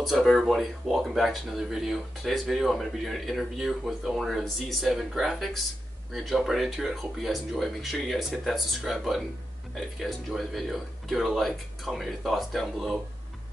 What's up everybody? Welcome back to another video. Today's video I'm going to be doing an interview with the owner of Z7 Graphics. We're going to jump right into it. Hope you guys enjoy. Make sure you guys hit that subscribe button. And if you guys enjoy the video, give it a like, comment your thoughts down below.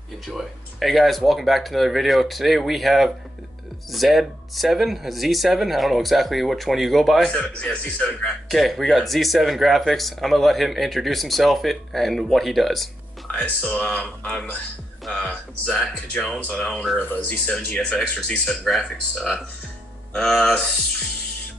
Enjoy. Hey guys, welcome back to another video. Today we have Z7, Z7, I don't know exactly which one you go by. Z7, yeah, Z7 Graphics. Okay, we got Z7 Graphics. I'm going to let him introduce himself and what he does. Alright, so um, I'm uh, Zach Jones. I'm the owner of uh, Z7 GFX or Z7 Graphics. Uh, uh,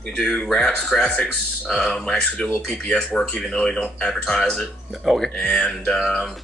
we do wraps, graphics. Um, we actually do a little PPF work, even though we don't advertise it, Okay. and um,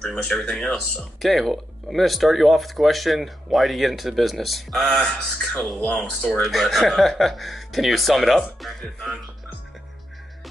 pretty much everything else. So, Okay, well, I'm going to start you off with the question why do you get into the business? uh, it's kind of a long story, but uh, Can you sum it up?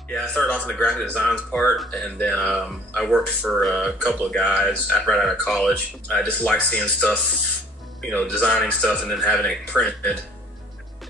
Yeah, I started off in the graphic designs part, and then um, I worked for a couple of guys right out of college. I just like seeing stuff, you know, designing stuff and then having it printed.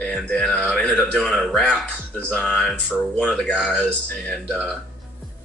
And then uh, I ended up doing a wrap design for one of the guys, and uh,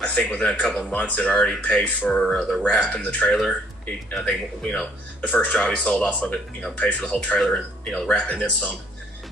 I think within a couple of months, it already paid for uh, the wrap and the trailer. He, I think you know the first job he sold off of it, you know, paid for the whole trailer and you know wrap and then some,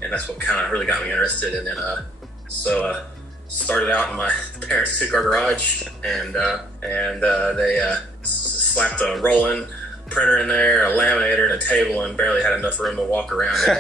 and that's what kind of really got me interested. And then uh, so uh, started out in my parents' two car garage, and uh, and uh, they uh, slapped a Roland printer in there, a laminator, and a table, and barely had enough room to walk around in,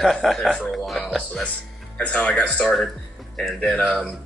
in for a while. So that's that's how I got started, and then um,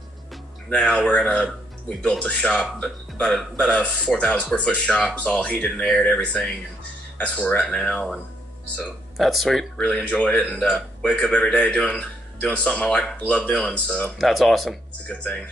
now we're in a we built a shop, about a, about a four thousand square foot shop. It's all heated and aired, everything, and that's where we're at now. And so That's sweet. really enjoy it, and uh, wake up every day doing doing something I like love doing. So That's awesome. it's a good thing.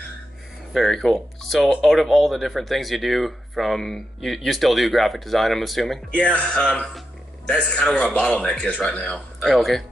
Very cool. So, out of all the different things you do, from you, you still do graphic design, I'm assuming. Yeah, um, that's kind of where my bottleneck is right now. Oh, okay.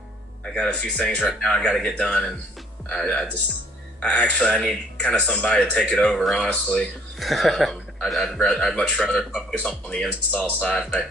I got a few things right now I got to get done, and I, I just, I actually, I need kind of somebody to take it over. Honestly, um, I'd, I'd, rather, I'd much rather focus on the install side. I,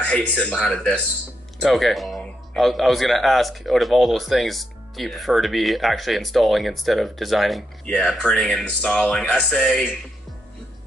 I hate sitting behind a desk Okay. long. I, I was gonna ask, out of all those things, do you Yeah. prefer to be actually installing instead of designing? Yeah, printing and installing. I say,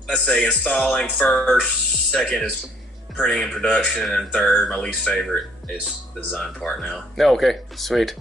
let's say installing first. Second is printing and production, and third, my least favorite is the design part now. No. Okay. Sweet.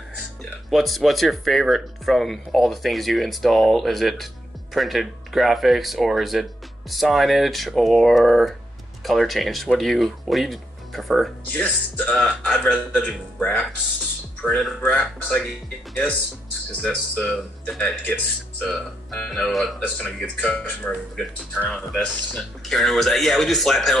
Yeah. What's What's your favorite from all the things you install? Is it printed graphics, or is it signage, or color change? What do you What do you prefer? Just, uh, I'd rather do wraps, printed wraps, I guess, because that's the that gets the. I know uh, that's going to give the customer a good return on investment. Can't remember was that. Yeah, we do flat panel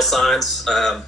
signs. Um,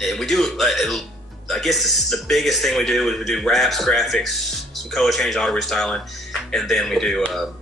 yeah, we do. Uh, I guess this, the biggest thing we do is we do wraps, graphics, some color change, auto restyling, and then we do. Uh,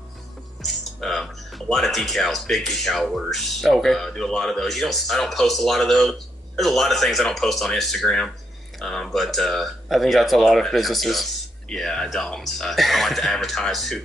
um, a lot of decals, big decal orders. Oh, okay. Uh, do a lot of those. You don't. I don't post a lot of those. There's a lot of things I don't post on Instagram, um, but uh, I think that's a lot of businesses. Yeah, I don't. I, I don't like to advertise who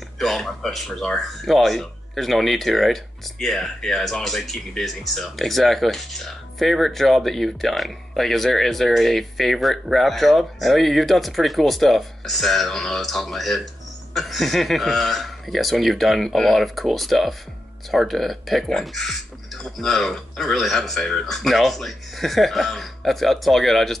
who all my customers are. Well, So, there's no need to, right? yeah, yeah. As long as they keep me busy. So Exactly. uh, Favorite job that you've done? Like, is there is there a favorite wrap job? I know you- you've done some pretty cool stuff. that's sad. I don't know off the top of my head. uh, I guess when you've done a lot of cool stuff, it's hard to pick one. I don't know. I don't really have a favorite. No? Um, that's that's all good. I just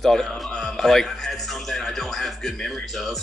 thought. You know, um, I like- I've had some that I don't have good memories of,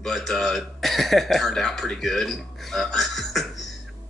but uh, turned out pretty good. Uh,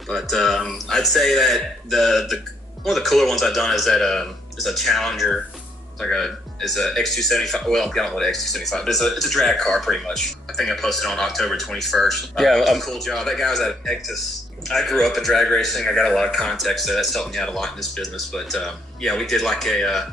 but um, I'd say that the, the one of the cooler ones I've done is that um, is a Challenger. It's like a it's a X two seventy five. Well, I don't know what X two seventy five, but it's a it's a drag car pretty much. I think I posted on October twenty first. Yeah, um, a cool job. That guy was of Texas. I grew up in drag racing. I got a lot of context there. That's helped me out a lot in this business. But um, yeah, we did like a uh,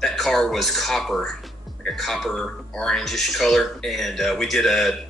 that car was copper, like a copper orangish color, and uh, we did a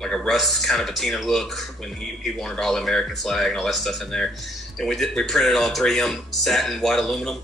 like a rust kind of patina look when he, he wanted all the American flag and all that stuff in there. And we did we printed on 3M satin white aluminum,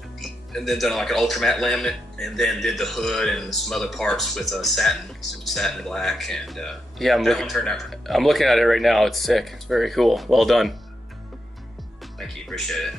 and then done like an ultramat laminate, and then did the hood and some other parts with uh, satin, some satin black, and uh, Yeah, I'm that looking. one turned out. I'm looking at it right now. It's sick. It's very cool. Well done. Thank you, appreciate it.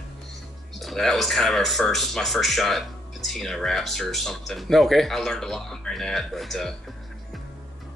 So that was kind of our first, my first shot patina wraps or something. No, okay. I learned a lot during that, but uh,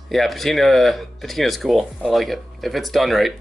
Yeah, patina. Patina's cool. I like it if it's done right.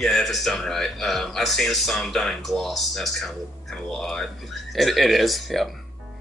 Yeah, if it's done right. Um, I've seen some done in gloss. That's kind of kind of a little odd. It, it is. Yeah.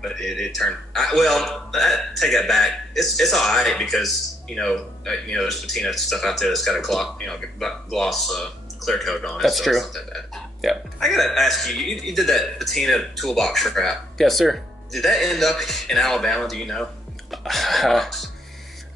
but it, it turned. I, well, I, take that back. It's it's all right because you know uh, you know there's patina stuff out there that's got a gloss you know gloss uh, clear coat on it. That's so true. That yeah. I gotta ask you, you. You did that patina toolbox wrap. Yes, sir. Did that end up in Alabama? Do you know? Uh,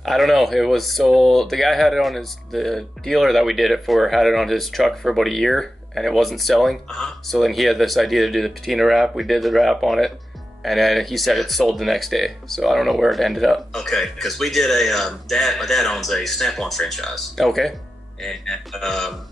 I don't know. It was so the guy had it on his the dealer that we did it for had it on his truck for about a year and it wasn't selling. Uh-huh. So then he had this idea to do the patina wrap. We did the wrap on it, and then he said it sold the next day. So I don't know where it ended up. Okay, because we did a um, dad. My dad owns a Snap-on franchise. Okay. And um,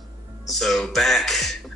so back,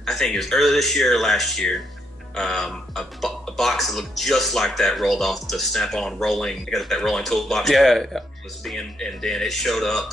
I think it was early this year or last year. Um, a, a, box that looked just like that rolled off the Snap-on rolling. got that rolling toolbox. Yeah, yeah. Was being, and then it showed up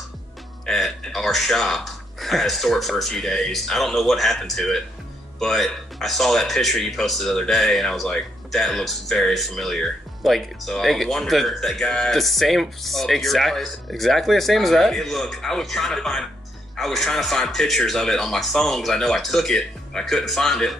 at our shop I had to store it for a few days. I don't know what happened to it, but I saw that picture you posted the other day, and I was like, that looks very familiar. Like, so I wonder the, if that guy the same exact exactly the same as that. It look, I was trying to find I was trying to find pictures of it on my phone because I know I took it. I couldn't find it,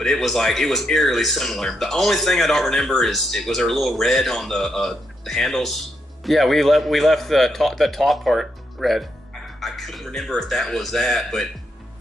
but it was like it was eerily similar. The only thing I don't remember is it was there a little red on the, uh, the handles. Yeah, we left we left the top the top part red. I couldn't remember if that was that, but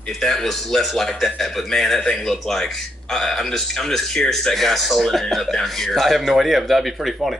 if that was left like that, but man, that thing looked like. I, am just I'm just curious that guy sold it up down here. I have no idea, but that'd be pretty funny.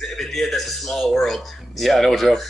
If it did, that's a small world. Yeah, no joke.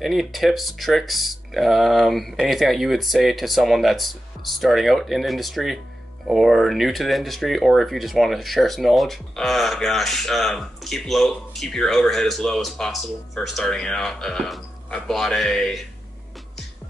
Any tips, tricks, um, anything that you would say to someone that's starting out in industry or new to the industry, or if you just want to share some knowledge? Uh, gosh, um, keep low, keep your overhead as low as possible first starting out. Um, I bought a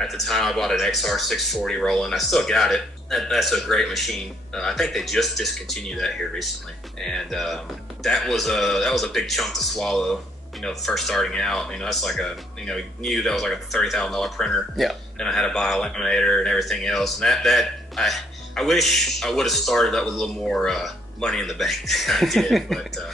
at the time, I bought an XR640 Roland. I still got it. That, that's a great machine. Uh, I think they just discontinued that here recently, and um, that was a that was a big chunk to swallow. You know, first starting out, you know, that's like a you know knew that was like a thirty thousand dollar printer. Yeah. And I had to buy a laminator and everything else, and that that I I wish I would have started that with a little more uh, money in the bank than I did, but. Uh,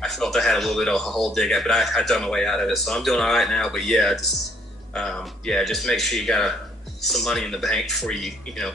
I felt I had a little bit of a hole dig but I, I done my way out of it, so I'm doing all right now. But yeah, just um, yeah, just make sure you got a, some money in the bank before you, you know,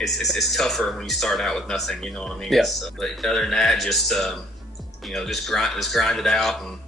it's, it's, it's, tougher when you start out with nothing, you know what I mean? Yeah. So, but other than that, just, um, you know, just grind, just grind it out and,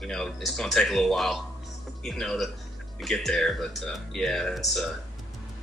you know, it's going to take a little while, you know, to, to get there. But, uh, yeah, that's, uh,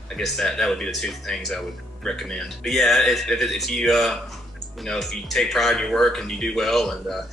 I guess that, that would be the two things I would recommend. But yeah, if, if, if you, uh, you know, if you take pride in your work and you do well and, uh,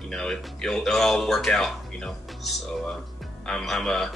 you know, it, will it'll all work out, you know, so, uh, I'm, I'm a.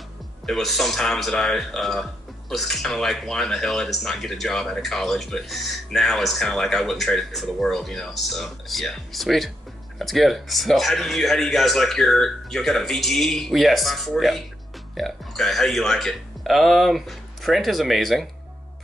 It was sometimes that I uh, was kind of like, why in the hell I just not get a job out of college? But now it's kind of like I wouldn't trade it for the world, you know. So yeah. Sweet. That's good. So how do you how do you guys like your you got a VG? Yes. 540? Yeah. yeah. Okay. How do you like it? Um, print is amazing.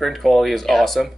Print quality is yeah. awesome.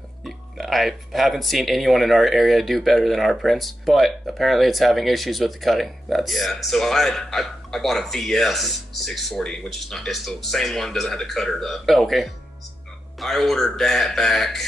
I haven't seen anyone in our area do better than our prints, but apparently it's having issues with the cutting. That's yeah. So I I, I bought a VF 640, which is not it's the same one doesn't have the cutter though. Oh, okay. I ordered that back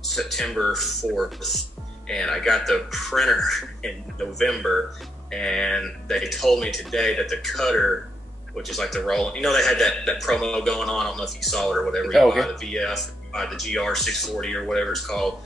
September 4th, and I got the printer in November, and they told me today that the cutter which is like the roll. You know, they had that, that promo going on. I don't know if you saw it or whatever. You oh, okay. buy the VF, buy the GR 640 or whatever it's called.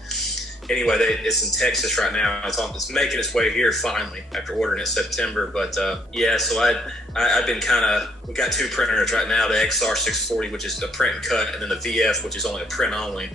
Anyway, they, it's in Texas right now. It's on. It's making its way here finally after ordering it September. But uh, yeah, so I, I have been kind of. We got two printers right now: the XR 640, which is a print and cut, and then the VF, which is only a print only.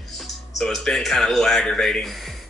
So it's been kind of a little aggravating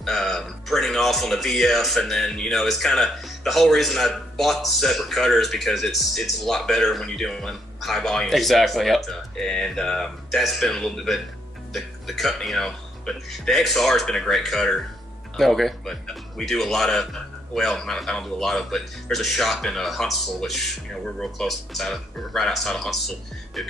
um, printing off on the VF, and then you know it's kind of the whole reason I bought the separate cutter is because it's it's a lot better when you're doing high volume. Exactly. Yep. and um, that's been a little bit the the cut, you know. But the XR has been a great cutter. Um, okay. But we do a lot of well, not, I don't do a lot of, but there's a shop in uh, Huntsville, which you know we're real close outside of, we're right outside of Huntsville. It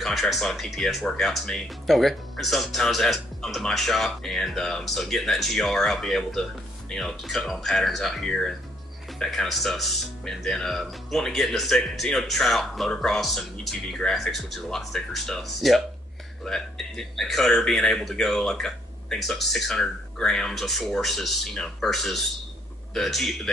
contracts a lot of PPF work out to me. Okay. And sometimes it has to come to my shop, and um, so getting that GR, I'll be able to you know cut on patterns out here and that kind of stuff. And then uh, wanting to get into thick, you know, try out motocross and UTV graphics, which is a lot thicker stuff. Yep. That, that cutter being able to go like a, things like 600 grams of force is, you know, versus the G, the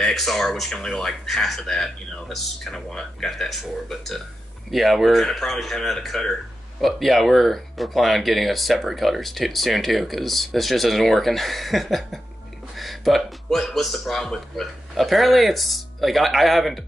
XR, which can only go like half of that. You know, that's kind of what I got that for. But uh, yeah, we're kind of probably having had a cutter. Well, yeah, we're we're planning on getting a separate cutters too, soon too, because this just isn't working. but What What's the problem with what? apparently it's like I, I haven't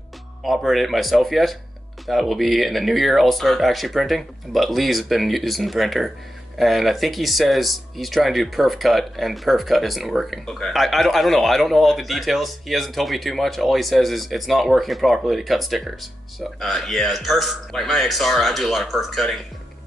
operated it myself yet. That will be in the new year. I'll start actually printing. But Lee's been using the printer, and I think he says he's trying to do perf cut, and perf cut isn't working. Okay. I, I don't I don't know. I don't know all the details. He hasn't told me too much. All he says is it's not working properly to cut stickers. So Uh, yeah, perf. Like my XR, I do a lot of perf cutting.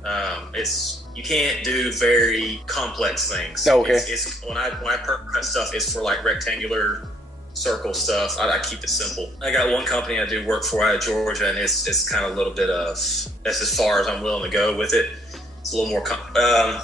Um, it's you can't do very complex things. Oh, okay. It's, it's when I when I perf cut stuff, it's for like rectangular, circle stuff. I, I keep it simple. I got one company I do work for out of Georgia, and it's it's kind of a little bit of that's as far as I'm willing to go with it. It's a little more. Com- um,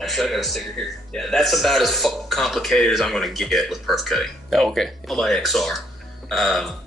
actually, I got a sticker here. Yeah, that's about as fu- complicated as I'm going to get with perf cutting oh, okay. on my XR. Um,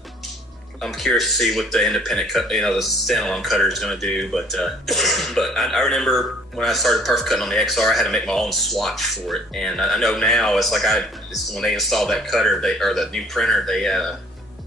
I'm curious to see what the independent cut, you know, the standalone cutter is going to do. But uh, but I, I remember when I started perf cutting on the XR, I had to make my own swatch for it. And I, I know now it's like I it's when they installed that cutter, they or the new printer, they uh,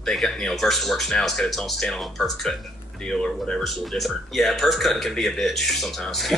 they got you know VersaWorks now it's got its own standalone perf cut deal or whatever. It's a little different. Yeah, perf cutting can be a bitch sometimes.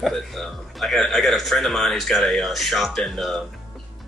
But um, I got I got a friend of mine who's got a uh, shop in. Uh,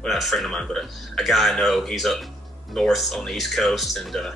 well, not a friend of mine, but a, a guy I know. He's up north on the East Coast, and uh,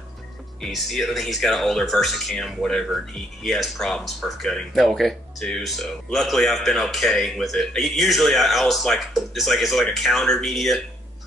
he's he, I think he's got an older VersaCAMM, whatever. And he, he has problems perf cutting Oh, okay. too. So luckily, I've been okay with it. Usually, I, I was like, it's like it's like a calender media,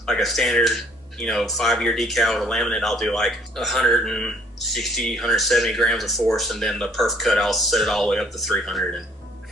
like a standard, you know, five year decal with a laminate. I'll do like 160, 170 grams of force, and then the perf cut, I'll set it all the way up to 300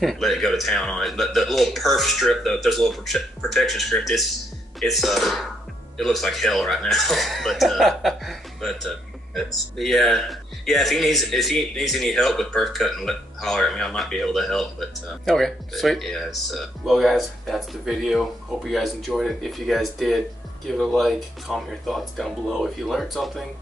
and let it go to town on it. But the little perf strip, the, there's a little prote- protection strip. It's it's uh, it looks like hell right now, but. Uh, but uh, that's yeah, yeah. If he needs if he needs any help with perf cutting, let holler at me. I might be able to help. But, uh, okay. but Sweet. yeah, it's uh, Well, guys, that's the video. Hope you guys enjoyed it. If you guys did, give it a like, comment your thoughts down below if you learned something,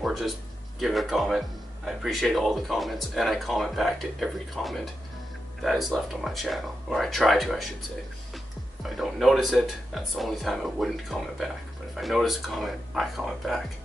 or just give it a comment. I appreciate all the comments, and I comment back to every comment that is left on my channel, or I try to, I should say. If I don't notice it, that's the only time I wouldn't comment back. But if I notice a comment, I comment back.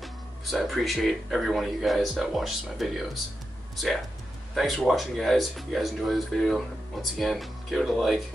Because I appreciate every one of you guys that watches my videos. So yeah, thanks for watching guys. If you guys enjoyed this video, once again, give it a like.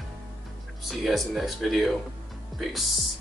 See you guys in the next video. Peace.